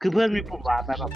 คือเพื่อนมีปุ่มวาร์ปไหมแบบ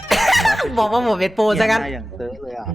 บอกว่าผมเป็นโปรซะงั้นเหี้ยหาอย่างเซิร์ฟเลยอะ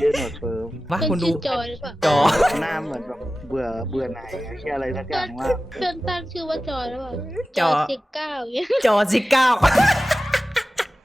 เรียนหนวดเฟิร์มว่าเป็นคุณดูชื่อจอยหรือเปล่าจอ หน้าเหมือนแบบเบื่อเบื่อไหนายแค่อะไรสักอเพื่อนย่างว่าเพื่อนตั้งชื่อว่าจอยหรือเปล่าจอย สิบเก้าอย่างเงี้ยจอสิเก้า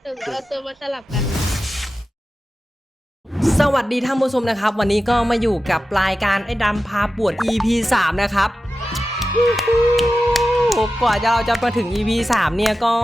แต่เราตัวมาสลับกัน สวัสดีท่านผู้ชมนะครับ วันนี้ก็มาอยู่กับรายการไอ้ดำพาปวด EP 3 นะครับฮู้ฮู้ กว่าจะเราจะมาถึง EP 3เนี่ยก็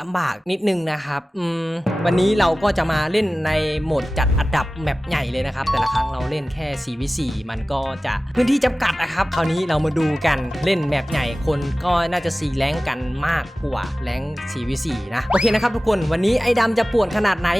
ลำบากนิดนึงนะครับอืมวันนี้เราก็จะมาเล่นในโหมดจัดอันดับแมปใหญ่เลยนะครับ แต่ละครั้งเราเล่นแค่ 4v4 มันก็จะพื้นที่จำกัดนะครับ คราวนี้เรามาดูกันเล่นแมปใหญ่คนก็น่าจะ4แรงกันมากกว่าแรง 4v4 นะ โอเคนะครับทุกคนวันนี้ไอ้ดำจะป่วนขนาดไหน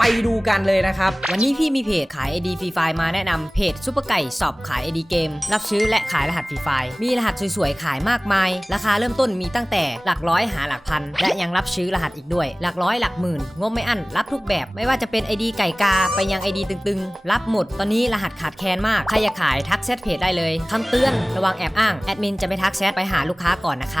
ไปดูกันเลยนะครับ วันนี้พี่มีเพจขาย ID ฟรีไฟล์มาแนะนำเพจซุปเปอร์ไก่สอบขาย ID เกม รับซื้อและขายรหัสฟรีไฟล์มีรหัสสวยๆ ขายมากมาย ราคาเริ่มต้นมีตั้งแต่หลักร้อยหาหลักพัน และยังรับซื้อรหัสอีกด้วย หลักร้อยหลักหมื่นงบไม่อั้นรับทุกแบบ ไม่ว่าจะเป็น ID ไก่กา ไปยัง ID ตึงๆ รับหมด ตอนนี้รหัสขาดแคลนมากใครอยากขายทักแชทเพจได้เลยคำเตือนระวังแอบอ้างแอดมินจะไปทักแชทไปหาลูกค้าก่อนนะครั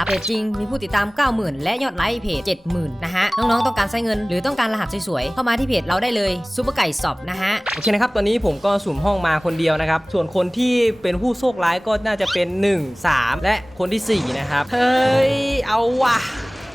บเพจจริงมีผู้ติดตาม 90,000 และยอดไลค์เพจ 70,000นะฮะน้องๆต้องการใช้เงินหรือต้องการรหัสสวยๆเข้ามาที่เพจเราได้เลยซุปเปอร์ไก่สอบนะฮะโอเคนะครับตอนนี้ผมก็สุ่มห้องมาคนเดียวนะครับส่วนคนที่เป็นผู้โชคร้ายก็น่าจะเป็น 1 3 และคนทีสี่ 4 นะครับ เฮ้ย เอาว่ะ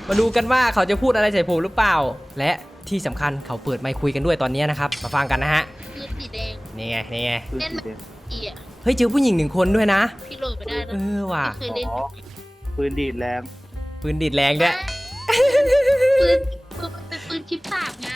มาดูกันว่าเขาจะพูดอะไรใส่ผมหรือเปล่า และที่สำคัญเขาเปิดไมค์คุยกันด้วยตอนนี้นะครับ มาฟังกันนะฮะคือสีแดงนี่ไงนี่ไงคือสีแดงอีอะเฮ้ยเจอผู้หญิงหนึ่งคนด้วยนะ พี่โหลดไปได้เอนะอว่ะไม่เคยเล่นอ๋อปืนดีดแรงปืนดีดแรงด้วยปืนปืนเป็น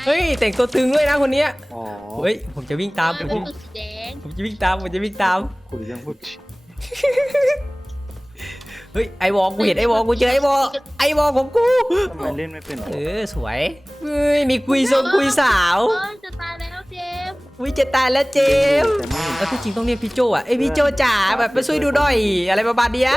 เฮ้ยแต่งตัวตึงด้วยนะคนเนี้ยอ๋อเฮ้ยผมจะวิ่งตามเอผอมเป็นจะปืนสีแดงผมจะวิ่งตามผมจะวิ่งตาม คุยเรื่องพูดเฮ้ยไอวอลกูเห็นไอวอลกูเจอไอวอลไอวอลของกู ทำไมเล่นไม่เป็นเออสวยเฮ้ยมีคุยทรงคุยสาวเออจะตายแล้วเจมส์วิจะตายแล้วเจมส์แต่ไม่เห็นแล้วที่จริงต้องเรียกพี่โจอะเอ้ยพี่โจจ๋าแบบไปช่วยดูหน่อยอะไรประมาณเนี้ย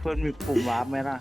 เพื่อนมีปุ่มวาร์ปไหมล่ะ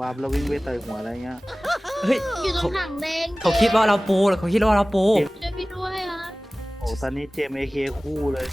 วาร์ปแล้ววิ่งไปเตยหัวอะไรเงี้ย เฮ้ยอยู่ตรงถังแดงเขาคิดว่าเราโปรเหรอเขาคิดว่าเราโปรช่วยพี่ด้วยอะโอ้ตอนนี้เจมเอเคคู่เลย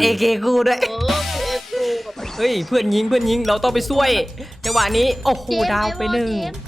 เอเคกูด้วย โอ้กูเอฟกูกับเฮ้ยเพื่อนยิงเพื่อนยิงเราต้องไปช่วยจังหวะนี้โอ้โหเจมส์ดาวไปหนึ่งเจมส์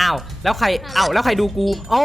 อ้าวแล้วใครอ้าวแล้วใครดูกูโอ้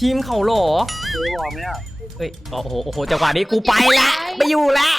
ทีมเขาเหรอเจอวอร์มเนี่ยเฮ้ยโอ้โหโอ้โหจังหวะนี้กูไปละไม่อยู่ละ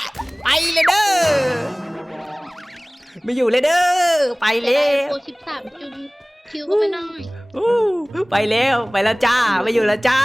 ไปเลยเด้อไม่อยู่เลยเด้อไปเจแล้มส์วโปรชิปสามจุนคิวก็ไม่น้อย อู้ไปแล้วไปแล้วจ้าไม่อยู่แล้วจ้า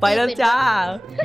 ไปแล้วจ้า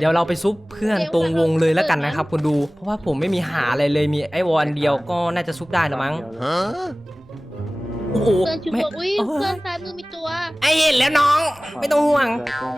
เดี๋ยวเราไปซุปเพื่อนตรงวงเลยแล้วกันนะครับคุณดูเพราะว่าผมไม่มีหาอะไรเลยมีไอ้วอลอันเดียวก็น่าจะซุปได้ละมั้งโอ้โหเพื่อนชูไม่บอกอุ้ยโอ้เพื่อนซ้ายมือมีตัวไอเห็นแล้วน้อง ไม่ต้องห่วงแต่ก็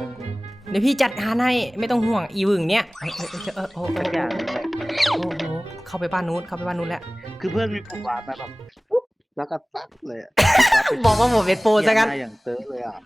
เดี๋ยวพี่จัดการให้ไม่ต้องห่วงอีวึงเนี่ยเอ้ยเอ้ยเอ้ยเออโอ้โหสักอย่างหนึ่งแหละโอ้โหเข้าไปบ้านนู้นเข้าไปบ้านนู้นแล้วคือเพื่อนมีปุ่มวาร์ปไหมแบบปุ๊บ แล้วก็ปั๊บเลยอะวาร์ปเป็นบอกว่าผมเป็นโปรซะงั้น เหี้ยหาอย่างเซิร์ฟเลยอะ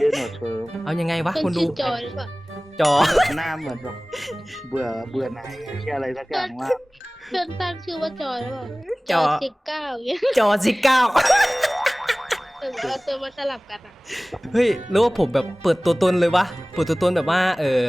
เรียนหนวดเฟิร์มเอายังไงวะเพื่อนคุณดูชื่อจอยหรือเปล่าจอ หน้าเหมือนแบบเบื่อเบื่อไหนายแค่อะไรสักอย่างว่า เพื่อนตั้งชื่อว่าจอยหรือเปล่าจอย สิบเก้าอย่างเงี้ยจอสิเก้า แต่เราตัวมาสลับกันอะเฮ้ยหรือว่าผมแบบเปิดตัวตนเลยวะเปิดตัวตนแบบว่าเออ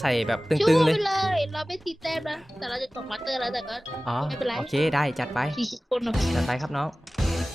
ใส่แบบตึชูงๆเลยไปเลยเราไม่ตีแต้มนะแต่เราจะตกมาสเตอร์แล้วแต่ก็ อ๋อไม่เป็นไร โอเคได้จัดไปสี่สิบคนหรอกจัดไปครับน้อง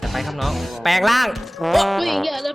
จัดไปครับน้อง แปลงร่างอุ้ยเยอะแล้ว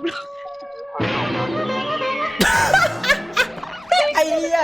ไอ้เหี้ย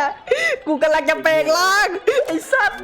กูกำลังจะแปลงร่างไอ้สัตว์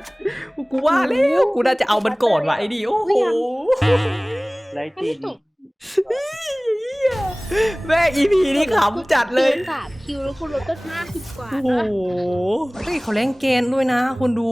กูว่าแล้วกูน่าจะเอามันก่อนว่ะไอ้ดิโอ้โห ไรจริง แม่อีพีนี่ขำจัดเลยสามคิวแล้วคุณรถก็ห้าสิบกว่าโอ้โหนะเฮ้ยเขาแรงเกณฑ์ด้วยนะคนดู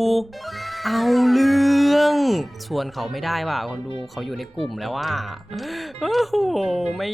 เอาเรื่องชวนเขาไม่ได้ว่ะคนดูเขาอยู่ในกลุ่มแล้วว่าโอ้โหไม่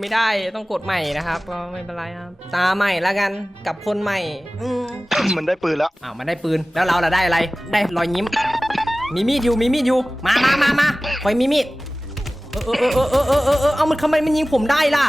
ไม่ได้ต้องกดใหม่นะครับก็ไม่เป็นไรครับตาใหม่แล้วกันกับคนใหม่อืมมันได้ปืนแล้วอ้าวมันได้ปืนแล้วเราล่ะได้อะไร ได้รอยยิ้ม มีมีดอยู่มีมีดอยู่มามามามาคอยมีมีด เออเออเออเออเออเออเออเอามันทำไมมันยิงผมได้ล่ะ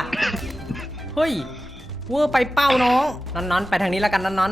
เฮ้ย เวอร์ไปเป้าน้องนอนนอนไปทางนี้แล้วกันนอนนอน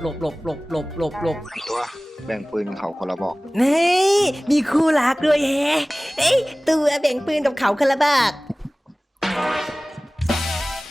หลบหลบหลบหลบหลบหลบตัวแบ่งปืนเขาคนละบอกนี่มีคู่รักด้วยแฮะเอ้ยตัวแบ่งปืนกับเขาคาราบาก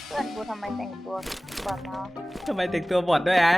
เพื่อนกูทำไมแต่งตัวก่อนเนาะทำไมแต่งตัวบอดด้วยฮะ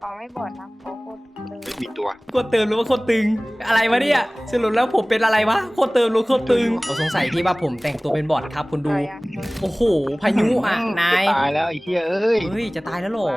เขาไม่บ่นนะเขาโคตรเลยมีตัวโคตรเติมหรือว่าโคตรตึง อะไรวะเนี่ยสรุปแล้วผมเป็นอะไรวะโคตรเติมหรือโคตรตึงผมสงสัยที่ว่าผมแต่งตัวเป็นบอทครับคุณดูใครอะโอ้โหพายุอะนายตายแล้วไอ้เหี้ยเอ้ย เฮ้ยจะตายแล้วเหรอ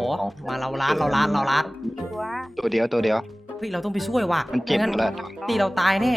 มาเราลัดเราลัดเราลัดตัวตัวเดียวตัวเดียว เฮ้ยเราต้องไปช่วยว่ะมันเจ็บไงั้นหมดแล้ว ตีเราตายแน่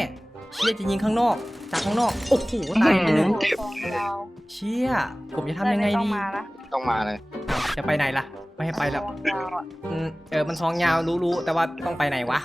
เชี่ยจะยิงข้างนอก จากข้างนอกโอ้โหตายไปหนึ่งเจ็บ ของเราเชี่ยผมจะทำยังไงเพื่อนดีม่ต้องมาละต้องมาเลยอ้าวจะไปไหนล่ะ ไม่ให้ไปแล้วของเราอะอืมเออมันซองยาวรู้รู้แต่ว่าต้องไปไหนวะ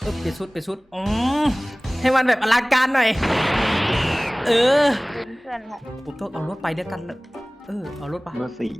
เออเปลี่ยนชุดเปลี่ยนชุดอืมให้มันแบบอลังการหน่อย เออเป็นเพื่อนค่ะผมต้องเอารถไปด้วยกันเลยเออเอารถไปเบอร์สี่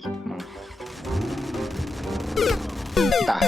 ตาย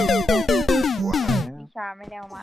วิชาไม่ได้เอามา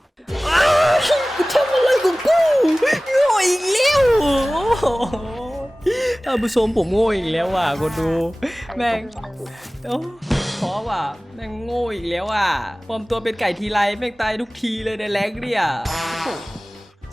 กูทำอะไรของกูโง่อีกแล้วโอ้โหท่านผู้ชมผมโง่อีกแล้วอะคนดูแม่งโอ้ เพราะว่าแม่งโง่อีกแล้วอะปลอมตัวเป็นไก่ทีไรแม่งตายทุกทีเลยในแรงเนี่ย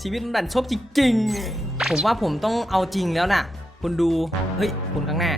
ชีวิตมันดันชอบจริงๆ ผมว่าผมต้องเอาจริงแล้วน่ะคุณดู เฮ้ยคุณข้างหน้า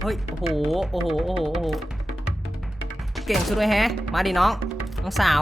เฮ้ย โอ้โห โอ้โห โอ้โห โอ้โห เก่งสุดเลยแฮะ มาดิน้อง น้องสาว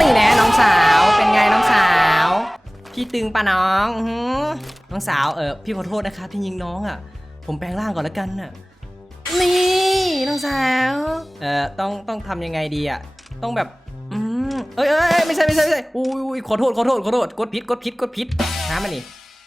นี่แน่น้องสาว เป็นไงน้องสาว พี่ตึงปะน้องน้องสาว เออพี่ขอโทษนะคะที่ยิงน้องอะ ผมแปลงร่างก่อนแล้วกันน่ะนี่น้อง สาวเอ่อต้องต้องทำยังไงดีอะต้องแบบอืมเอ้ยเอ้ยเอ้ยไม่ใช่ไม่ใช่ไม่ใช่อุ้ยอุ้ยขอโทษขอโทษขอโทษกดผิดกดผิดกดผิดน้ำมันนี่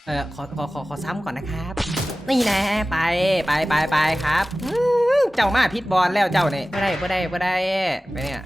เอ่อขอขอขอขอซ้ำก่อนนะครับ นี่น่ไปไปไปไปครับอืมเจ้ามาพิษบอลแล้วเจ้าเนี่ยไม่ได้ไม่ได้ไม่ได้ไปเนี่ย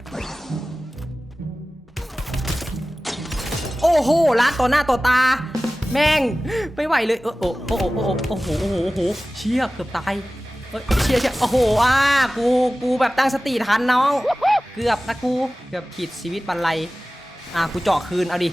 โอ้โหลัดต่อหน้าต่อตา แม่ง ไม่ไหวเลย เออโอ้โอ้โอ้โอ้โอ้โหโอ้โหโอ้โหเชี่ยเกือบตาย ฮ้ยเชี่ยเชี่ยโอ้โหอ่ากูกูแบบตั้งสติทันน้อง เกือบนะกูเกือบขีดชีวิตบรรลัยอ่ากูเจาะคืนเอาดิ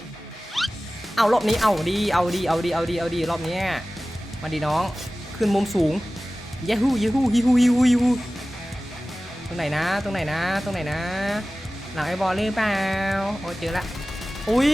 เอารอบนี้เอาดีเอาดีเอาดีเอาดีเอาดีรอบนี้มาดิน้องขึ้นมุมสูงเย้ฮู้เย้ฮู้ฮิฮูฮิฮูฮิฮูตรงไหนนะ ตรงไหนนะ ตรงไหนนะ หลังไอ้บอลหรือเปล่าโอ้เจอละอุ้ย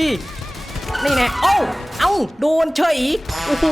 นี่แน่เอ้าเอ้าโดนเฉยโอ้โห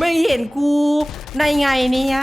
ไม่เห็นกูในไงเนี่ย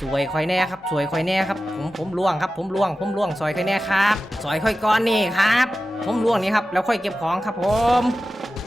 สวยคอยแน่ครับ สวยคอยแน่ครับ ผมผมล่วงครับ ผมล่วง ผมล่วงซอยคอยแน่ครับซอยคอยก้อนนี่ครับ ผมล่วงนี่ครับแล้วค่อยเก็บของครับผม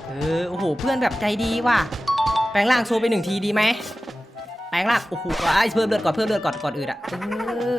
เออโอ้โหเพื่อนแบบใจดีว่ะแปลงร่างโชว์ไปหนึ่งทีดีไหมแปลงร่างโอ้โหไอ้เพิ่มเลือดก่อนเพิ่มเลือดก่อนก่อนอื่นอะเอ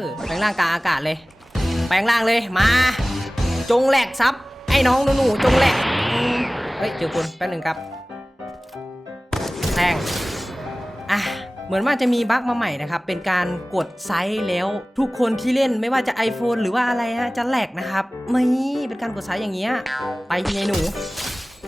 อแปลงร่างกลางอากาศเลย แปลงร่างเลยมา จงแหลกซับไอ้น้องหนูๆจงแหลกเฮ้ยเจอคนแป๊บหนึ่งครับแทง เหมือนว่าจะมีบั๊กมาใหม่นะครับ เป็นการกดไซส์แล้วทุกคนที่เล่นไม่ว่าจะ iPhone หรือว่าอะไรฮะจะแหลกนะครับไม่เป็นการกดไซส์อย่างเงี้ยไปยายหนู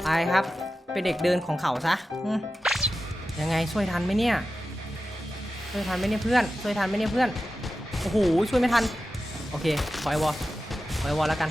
ไปครับเป็นเด็กเดินของเขาซะยังไงช่วยทันไหมเนี่ยช่วยทันไหมเนี่ยเพื่อนช่วยทันไหมเนี่ยเพื่อนโอ้โหช่วยไม่ทันโอเคขอไอวอลขอไอวอลแล้วกัน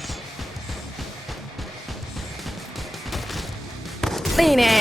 นี่แน่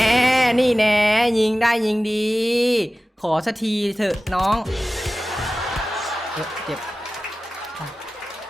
นี่แน่ยิงได้ยิงดี ขอสักทีเถอะน้องเออเจ็บ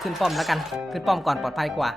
ขึ้นป้อมแล้วกัน ขึ้นป้อมก่อนปลอดภัยกว่า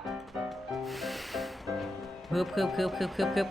คืบคืบคืบคืบคืบคืบ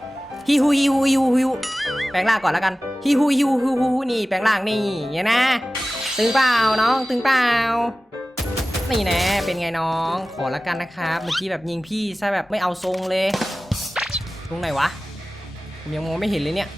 ฮิฮูฮิฮูฮิฮูฮิวแปลงร่างก่อนแล้วกันฮิฮูฮิฮูฮิฮูนี่แปลงร่างนี่เนี่ยนะ ตึงเปล่าน้องตึงเปล่านี่น่เป็นไงน้อง ขอละกันนะครับ เมื่อกี้แบบยิงพี่ซะแบบไม่เอาทรงเลย ตรงไหนวะ ผมยังมองไม่เห็นเลยเนี่ย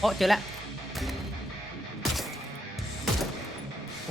โอ้เจอแล้ว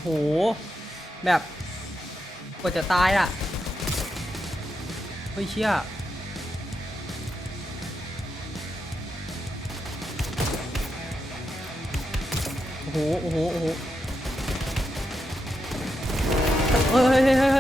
โห แบบกว่าจะตายอะ เฮ้ยเชี่ยโอ้โห โอ้โห โอ้โห เฮ้ยเฮ้ยเฮ้ยเ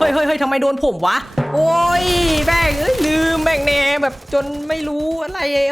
ฮ้ยเฮ้ยเฮ้ยทำไมโดนผมวะ โอ้ยแบ่งเอ้ลืมแม่งแน่แบบจนไม่รู้อะไรเอ้ย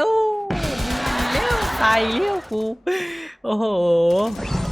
เลี้ยวตายเลี้ยวกู โอ้โห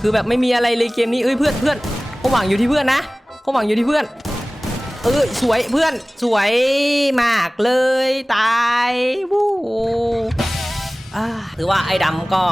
คือแบบไม่มีอะไรเลยเกมนี้เอ้ยเพื่อนเพื่อนเขาหวังอยู่ที่เพื่อนนะเขาหวังอยู่ที่เพื่อน เออสวยเพื่อนสวยมากเลยตายวู้อ่าถือว่าไอ้ดำก็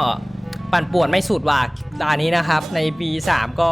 ปั่นป่วนไม่สุดว่ะตานี้นะครับ ในปี3ก็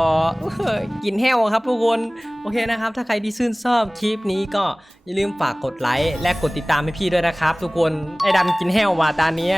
กินแห้วครับทุกคน โอเคนะครับ ถ้าใครที่ชื่นชอบคลิปนี้ก็อย่าลืมฝากกดไลค์และกดติดตามให้พี่ด้วยนะครับ ทุกคนไอ้ดำกินแห้วว่ะตาเนี้ย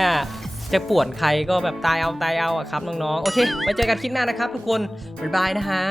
จะป่วนใครก็แบบตายเอาตายเอาอะครับน้องๆ โอเคไว้เจอกันคลิปหน้านะครับทุกคน บ๊ายบายนะฮะ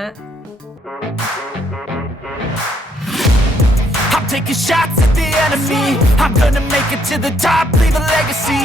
I'm taking shots at the enemy I'm gonna make it to the top, leave a legacy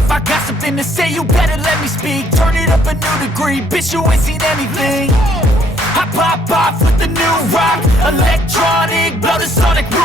If I got something to say, you better let me speak Turn it up a new degree, bitch, you ain't seen anything I pop off with the new rock Electronic, blow the sonic roof